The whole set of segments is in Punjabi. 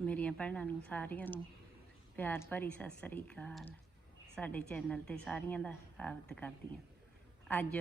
ਮੇਰੀਆਂ ਭੈਣਾਂ ਨੂੰ, ਸਾਰਿਆਂ ਨੂੰ ਪਿਆਰ ਭਰੀ ਸਤਿ ਸ੍ਰੀ ਅਕਾਲ। ਸਾਡੇ ਚੈਨਲ ਤੇ ਸਾਰੀਆਂ ਦਾ ਸਵਾਗਤ ਕਰਦੀ ਹਾਂ। ਅੱਜ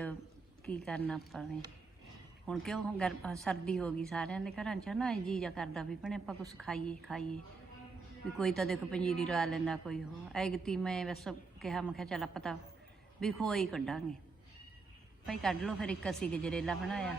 ਕੀ ਕਰਨਾ ਆਪਾਂ ਨੇ? ਹੁਣ ਕਿਉਂ ਗਰ ਸਰਦੀ ਹੋ ਗਈ ਸਾਰਿਆਂ ਦੇ ਘਰਾਂ 'ਚ ਨਾ ਜੀ ਜਾ ਕਰਦਾ ਵੀ ਭਣੇ ਆਪਾਂ ਕੁਝ ਖਾਈਏ ਖਾਈਏ। ਵੀ ਕੋਈ ਤਾਂ ਦੇਖੋ ਪੰਜੀਰੀ ਲਾ ਲੈਂਦਾ, ਕੋਈ ਉਹ। ਐਗਤੀ ਮੈਂ ਬਸ ਕਿਹਾ, ਮੈਂ ਕਿਹਾ ਚੱਲ ਆਪਾਂ ਤਾਂ ਵੀ ਖੋਈ ਕੱਢਾਂਗੇ। ਭਾਈ ਕੱਢ ਲਓ ਫਿਰ ਇੱਕ ਅਸੀਂ ਗਜਰੇਲਾ ਬਣਾਇਆ।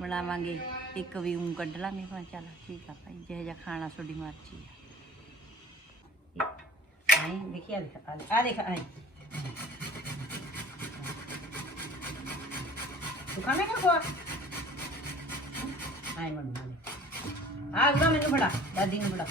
ਬਣਾਵਾਂਗੇ। ਇੱਕ ਵੀ ਉਂ ਕੱਢ ਲਾਂਗੇ ਮੈਂ ਚੱਲ ਠੀਕ ਆ ਭਾਈ, ਜਿਹੋ ਜਿਹਾ ਖਾਣਾ ਤੁਹਾਡੀ ਮਰਜ਼ੀ ਆ। ਆਈ ਦੇਖਿਆ ਦੇਖ ਆ ਦੇਖ ਆਈ ਤੂੰ ਖਾਣੇ ਕਰ ਕੋ ਆਈ ਮਨ ਆ ਉਹਦਾ ਮੈਨੂੰ ਫੜਾ, ਦਾਦੀ ਨੂੰ ਫੜਾ।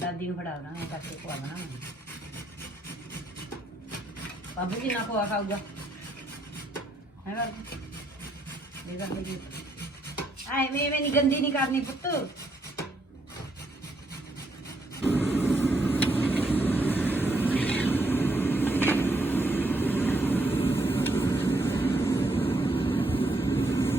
ਦਾਦੀ ਨੂੰ ਫੜਾ ਦਾਂ ਮੈਂ ਕਰਕੇ ਖਵਾ ਬਣਾਵਾਂਗੀ। ਬਾਬੂ ਜੀ ਨਾ ਖਵਾ ਖਾਊਗਾ? ਮੈਂ ਮੈਂ ਨਹੀਂ ਗੰਦੀ ਨਹੀਂ ਕਰਨੀ ਪੁੱਤ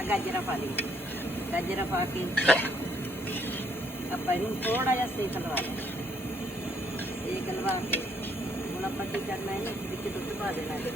ਆ ਗਾਜਰਾਂ ਪਾ ਲਈ। ਗਾਜਰਾਂ ਪਾ ਕੇ ਆਪਾਂ ਇਹਨੂੰ ਥੋੜਾ ਜਿਹਾ ਸੇਕ ਲਵਾ ਲੈਣਾ ਸੇਕ ਲਵਾ ਕੇ ਹੁਣ ਆਪਾਂ ਕੀ ਕਰਨਾ ਹੈ ਵਿੱਚ ਦੁੱਧ ਪਾ ਦੇਣਾ ਹੈ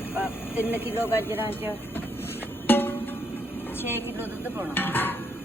ਆਪਾਂ 3 ਕਿਲੋ ਗਾਜਰਾਂ ਚ 6 ਕਿਲੋ ਦੁੱਧ ਪਾਉਣਾ।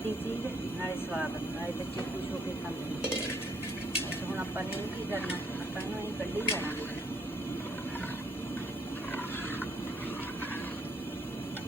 ਘਰ ਦੀ ਚੀਜ਼ ਨਾਲੇ ਸਵਾਦ ਨਾਲੇ ਬੱਚੇ ਖੁਸ਼ ਹੋ ਕੇ ਖਾਂਦੇ ਅੱਛਾ, ਹੁਣ ਆਪਾਂ ਨੇ ਕੀ ਕਰਨਾ? ਆਪਾਂ ਇਹਨੂੰ ਇਹ ਕੱਢੀ ਲੈਣਾ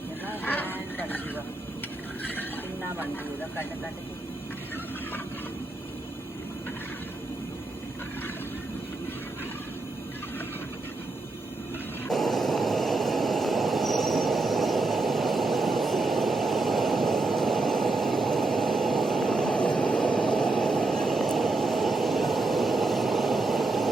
ਜਨਾ ਬਣ ਜੂਗਾ। ਕਿੰਨਾ ਬਣ ਜੂਗਾ ਕੱਢ ਕੱਢ ਕੇ।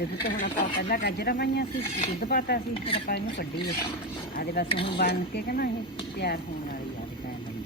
ਆ ਦੇਖੋ ਹੁਣ ਆਪਾਂ ਪਹਿਲਾਂ ਗਾਜਰਾਂ ਪਾਈਆਂ ਸੀ ਦੁੱਧ ਪਾਤਾ ਸੀ, ਫਿਰ ਆਪਾਂ ਇਹਨੂੰ ਕੱਢੀ ਆ ਬਸ ਹੁਣ ਬਣ ਕੇ ਕਿ ਨਾ ਇਹ ਤਿਆਰ ਹੋਣ ਵਾਲੀ ਆ ਦੇ ਟਾਈਮ ਬਣ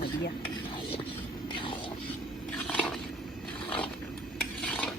ਵਧੀਆ।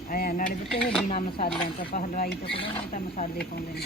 ਆਇਆ ਨਾਲੇ ਬਤੇ ਇਹ ਬਿਨਾ ਮਸਾਲਿਆਂ ਤੋਂ ਆਪਾਂ ਹਲਵਾਈ ਤੋਂ ਥੋੜਾ ਤਾਂ ਮਸਾਲੇ ਪਾਉਂਦੇ ਨੇ।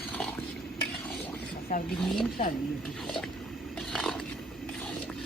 ਸਬਜ਼ੀ ਮਿਹਨਤ ਸਾਲੀ ਹੈ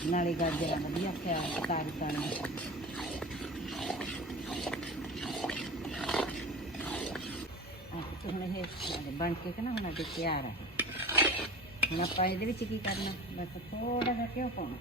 ਨਾਲੇ ਗਾਜਰਾਂ ਵਧੀਆ ਖਿਆ ਤਾਰੀ ਤਾਰੀ ਆਹ ਤੇ ਹੁਣ ਇਹ ਨਾਲੇ ਬਣ ਕੇ ਕਿ ਨਾ ਹੁਣ ਅੱਗੇ ਤਿਆਰ ਹੈ ਹੁਣ ਆਪਾਂ ਇਹਦੇ ਵਿੱਚ ਕੀ ਕਰਨਾ? ਬਸ ਥੋੜਾ ਜਿਹਾ ਘਿਓ ਪਾਉਣਾ।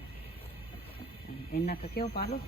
ਇੰਨਾ ਕੁ ਘਿਓ ਪਾ ਲਓ।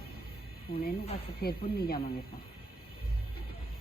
ਹੁਣ ਇਹਨੂੰ ਬਸ ਫੇਰ ਭੁੰਨੀ ਜਾਵਾਂਗੇ ਆਪਾਂ।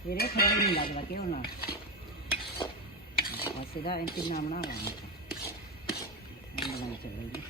ਫਿਰ ਥੋੜਾ ਨਹੀਂ ਲੱਗਦਾ ਘਿਓ ਨਾਲ। ਬਸ ਇਹਦਾ ਇੰਤਜ਼ਾਮ ਬਣਾ ਲਾਂਗੇ ਆਪਾਂ। ਬਣਾ ਚੱਲੇਗੀ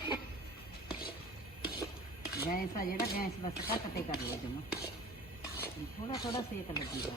ਗੈਸ ਆ ਜਿਹੜਾ, ਗੈਸ ਬਸ ਘੱਟ ਤੇ ਕਰ ਲਓ ਜਮਾ। ਥੋੜਾ ਥੋੜਾ ਸੇਕ ਲੱਗੇਗਾ।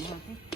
ਇਹਨੂੰ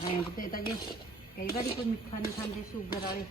ਤੇ ਤਾਂ ਜੇ ਕਈ ਵਾਰੀ ਕੋਈ ਮਿੱਠਾ ਨਹੀਂ ਖਾਂਦੇ, ਸ਼ੂਗਰ ਵਾਲੇ,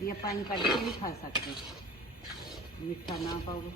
ਵੀ ਆਪਾਂ ਇਹਨੂੰ ਕੱਢ ਕੇ ਵੀ ਖਾ ਸਕਦੇ। ਮਿੱਠਾ ਨਾ ਪਾਓ।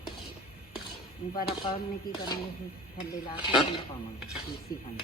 ਪਰ ਆਪਾਂ ਉਹਨੇ ਕੀ ਕਰਾਂਗੇ ਥੱਲੇ ਲਾ ਕੇ ਖੰਡ ਪਾਵਾਂਗੇ, ਦੇਸੀ ਖੰਡ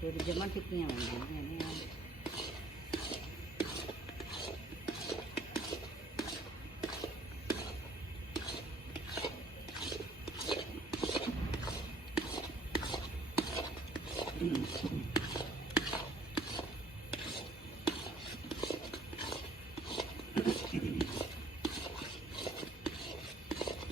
ਫਿਰ ਜਮਾ ਟਿੱਕੀਆਂ ਬਣ ਜਾਣਗੀਆਂ ਨੇ ਆ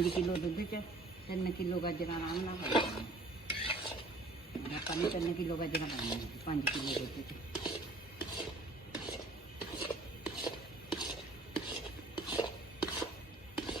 ਪੰਜ ਕਿਲੋ ਦੁੱਧ ਚ 3 ਕਿਲੋ ਗਾਜਰਾਂ ਆਰਾਮ ਨਾਲ ਪਾ ਦੇਣੀਆਂ ਆਪਾਂ ਨੇ 3 ਕਿਲੋ ਗਾਜਰਾਂ ਪਾਉਣੀਆਂ 5 ਕਿਲੋ ਦੁੱਧ ਚ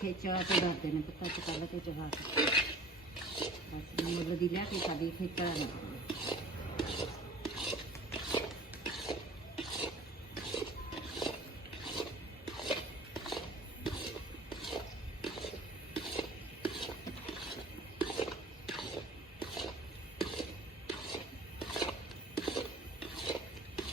ਤੇ ਚਾਹ ਤੇ ਦਾਦੇ ਨੇ ਪਤਾ ਚ ਕੱਲ ਤੇ ਚਾਹ ਬਸ ਮੁੱਲ ਦੀ ਲਿਆ ਕੇ ਸਾਡੀ ਖੇਚਾ ਨਹੀਂ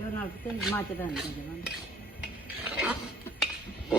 ਤੇ ਉਹ ਨਾਲ ਤੇ ਮੱਚਦਾ ਨਹੀਂ ਜਮਾਂ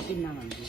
ਕਿੰਨਾ ਬਣਦੀ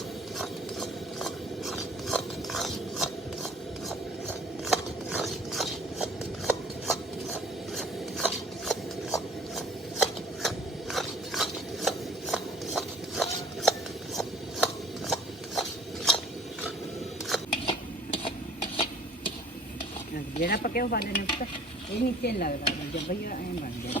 ਹੈ ਜਿਹੜਾ ਆਪਾਂ ਕਿਉਂ ਪਾ ਲੈਣਾ ਪੁੱਤ ਇਹ ਨੀਚੇ ਨੀ ਲੱਗਦਾ ਜਦ ਭਈਆ ਐਂ ਬਣ ਗਿਆ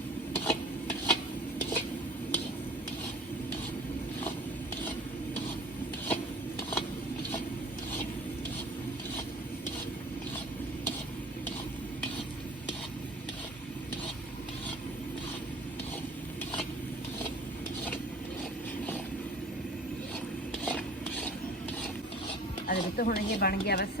ਆ ਲੈ ਅਰੇ ਹੁਣ ਇਹ ਬਣ ਗਿਆ ਬਸ।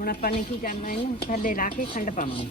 ਹੁਣ ਆਪਾਂ ਨੇ ਕੀ ਕਰਨਾ ਇਹਨੂੰ? ਥੱਲੇ ਲਾ ਕੇ ਖੰਡ ਪਾਵਾਂਗੇ।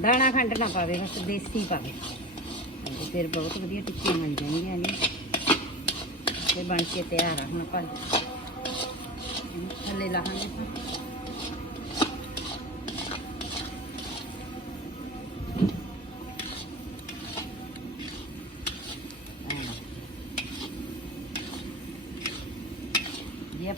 ਦਾਣਾ ਖੰਡ ਨਾ ਪਾਵੇ, ਬਸ ਦੇਸੀ ਪਾਵੇ। ਫਿਰ ਬਹੁਤ ਵਧੀਆ ਟਿੱਕੀਆਂ ਬਣ ਜਾਣਗੀਆਂ ਨੇ ਤੇ ਬਣ ਕੇ ਤਿਆਰ ਆ ਹੁਣ ਆਪਾਂ। ਥੱਲੇ ਲਾਹਾਂਗੇ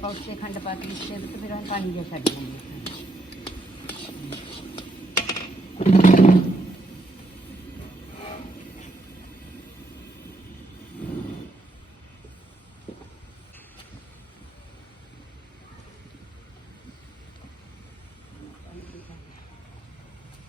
ਆਪਾਂ ਉੱਤੇ ਖੰਡ ਪਾ ਕੇ ਉੱਤੇ ਤੇ ਫਿਰ ਉਹ ਪਾਣੀ ਜਿਹਾ ਛੱਡ ਦਿੰਦੇ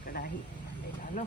ਕੜਾਹੀ ਥੱਲੇ ਲਾ ਲਓ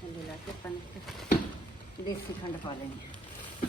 ਥੱਲੇ ਲਾ ਕੇ ਆਪਾਂ ਨੇ ਫਿਰ ਖੰਡ ਪਾ ਲੈਣੀ ਹੈ।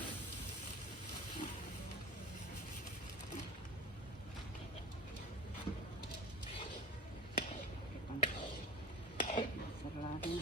ਸਰਲਾ ਦੇਣਾ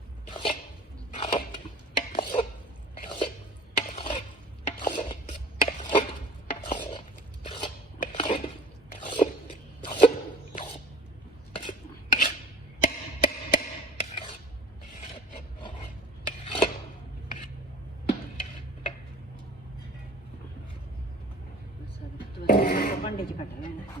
ਬਸ ਤੂੰ ਆਪਾਂ ਭਾਂਡੇ 'ਚ ਕੱਢ ਲੈਣਾ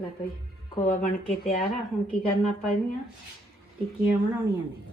ਲੈ ਭਾਈ ਖੋਆ ਬਣ ਕੇ ਤਿਆਰ ਆ, ਹੁਣ ਕੀ ਕਰਨਾ ਆਪਾਂ ਇਹਦੀਆਂ? ਟਿੱਕੀਆਂ ਬਣਾਉਣੀਆਂ ਨੇ।